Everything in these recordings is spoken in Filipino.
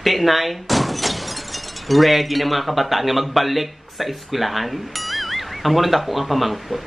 T9, ready na mga kabataan nga magbalik sa eskwelahan. Nang dako nga pamangkot.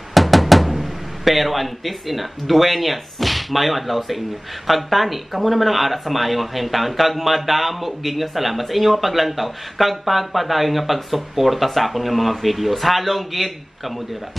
Pero antes ina, duenyas, mayong adlaw sa inyo. Kag tani, kamo naman ang ara sa mayong nga kahimtangan. Kag madamo gid nga salamat sa inyo paglantaw. Kag pagpadayon nga pagsuporta sa akon nga mga videos. Halong gid kamo dira.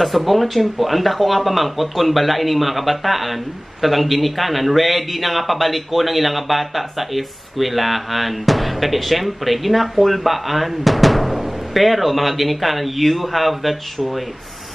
Sa subong tiyempo, anda ko nga pamangkot kung bala ining mga kabataan, tagang ginikanan, ready na nga pabalik ko ng ilang nga bata sa eskwelahan. Kasi syempre, ginakulbaan. Pero mga ginikanan, you have the choice.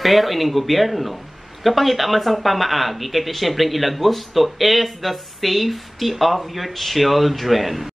Pero ining gobyerno, kapangita man sang pamaagi, kaya syempre ang ila gusto is the safety of your children.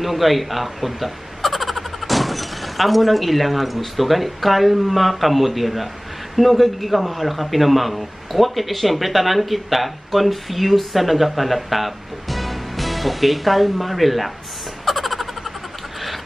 Nugay ako da. Amo nang ila nga gusto, gani kalma ka mo dira. Nugay gigi ka mahala ka pinamangkot, kaya syempre tanan kita confused sa nagakalatabo. Okay, kalma, relax.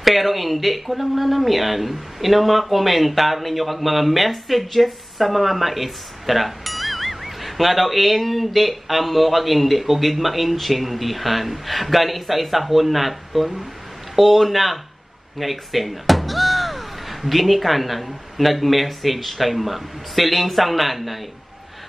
Pero hindi ko lang nanamian inang mga komentar ninyo kag mga messages sa mga maestra. Nga daw, hindi amo kag hindi ko gid maintindihan. Gani isa-isa ho naton. Una nga eksena. Ginikanan, nag-message kay ma'am. Siling sang nanay.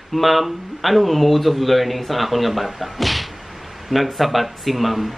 Ma'am, anong modes of learning sa akon nga bata? Nagsabat si ma'am.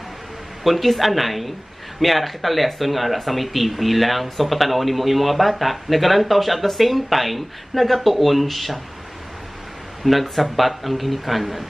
Kung kis anay, may ara kita lesson nga ara sa may TV lang. So patanawon nimo yung mga bata, nagalantaw siya at the same time, nagatuon siya. Nagsabat ang ginikanan.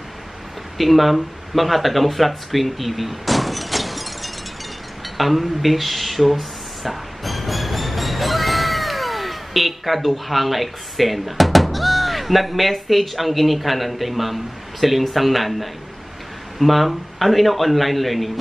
Ti ma'am, mga taga mo flat screen TV. Ambisyosa. Ikaduha nga eksena. Nag-message ang ginikanan kay ma'am, siling sang nanay. Ma'am, ano inang online learning?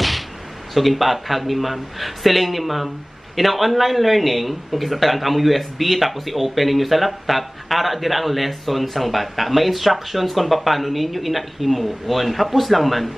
So, ginpaathag ni ma'am. Siling ni ma'am, inang online learning, kung kisatagaan ka mo USB, tapos i-open ninyo sa laptop, ara dira ang lesson sang bata. May instructions kung paano ninyo inahimuon. Hapos lang man,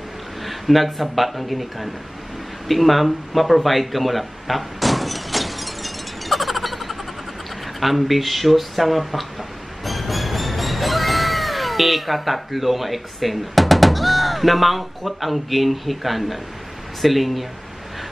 nagsabat ang ginikanan. Di ma'am, ma-provide ka mo laptop. Ambitious sa nga paka. Ikatatlo nga eksena. Namangkot ang ginhikanan. Siling niya,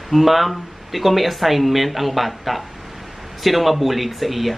Ma'am, di ko may assignment ang bata. Sinong mabulig sa iya?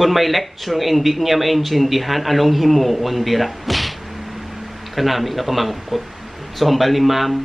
Kung may lecture nga hindi niya maintindihan, anong himuon dira? Kanami nga pamangkot. So, hambal ni ma'am,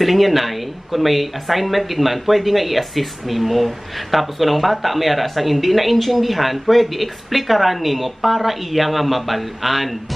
siling niya nay, kung may assignment gid man, pwede nga i-assist nimo. Tapos kung ang bata may ara sang hindi na intindihan, pwede explikaran nimo para iya nga mabalaan.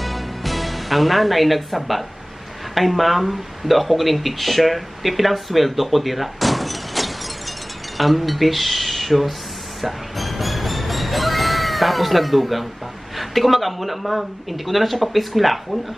Ang nanay nagsabat, ay ma'am, do ako galing teacher, ti pilang sweldo ko dira. Ambisyosa. Tapos nagdugang pa. Di ko mag-amo na ma'am, hindi ko na lang siya pagpa-eskwilahon. Ah.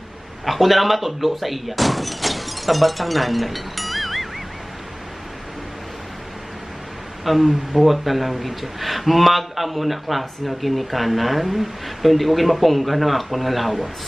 Ako na lang matudlo sa iya. Sa batang nanay. Ambot na lang gid. Mag-amo na klase nga ginikanan. Pero hindi ko mapungga ng ako nga lawas.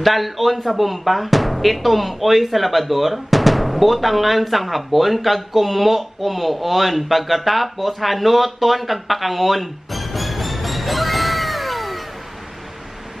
Dalon sa bomba, itumoy sa labador, butangan sang habon, kag kumo kumuon. Pagkatapos, hanuton kag pakangon.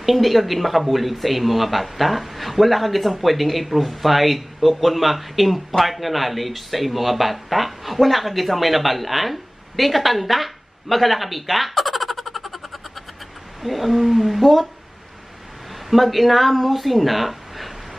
Hindi ka gid makabulig sa imo nga bata. Wala ka gid sang pwedeng i-provide o kun ma-impart nga knowledge sa imo nga bata. Wala ka gid sang may nabalaan. Di ka tanda, maghala ka bika. Ay, ambot. Mag-inamo sina,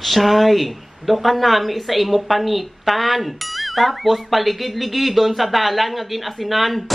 Chay, do ka nami sa imo panitan. Tapos paligid-ligidon sa dalan nga ginasinan.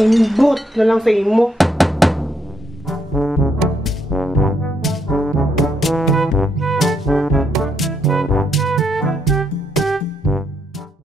Ang bot na lang sa imo.